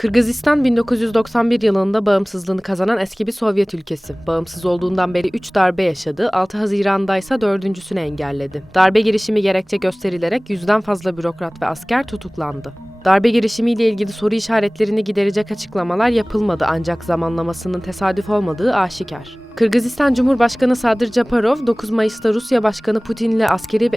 Kırgızistan 1991 yılında bağımsızlığını kazanan eski bir Sovyet ülkesi. Bağımsız olduğundan beri 3 darbe yaşadı, 6 Haziran'da ise dördüncüsünü engelledi. Darbe girişimi gerekçe gösterilerek yüzden fazla bürokrat ve asker tutuklandı. Darbe girişimiyle ilgili soru işaretlerini giderecek açıklamalar yapılmadı ancak zamanlamasının tesadüf olmadığı aşikar. Kırgızistan Cumhurbaşkanı Sadır Japarov, 9 Mayıs'ta Rusya Başkanı Putin ile askeri ve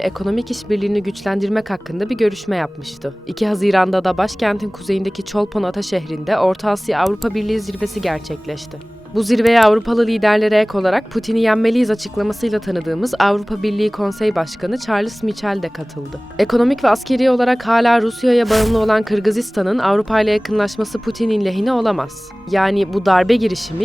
ekonomik işbirliğini güçlendirmek hakkında bir görüşme yapmıştı. 2 Haziran'da da başkentin kuzeyindeki Çolpon Ata şehrinde Orta Asya Avrupa Birliği zirvesi gerçekleşti. Bu zirveye Avrupalı liderlere ek olarak Putin'i yenmeliyiz açıklamasıyla tanıdığımız Avrupa Birliği Konsey Başkanı Charles Michel de katıldı. Ekonomik ve askeri olarak hala Rusya'ya bağımlı olan Kırgızistan'ın Avrupa ile yakınlaşması Putin'in lehine olamaz. Yani bu darbe girişimi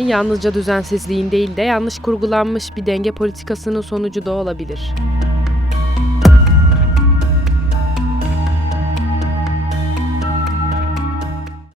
yalnızca düzensizliğin değil de yanlış kurgulanmış bir denge politikasının sonucu da olabilir.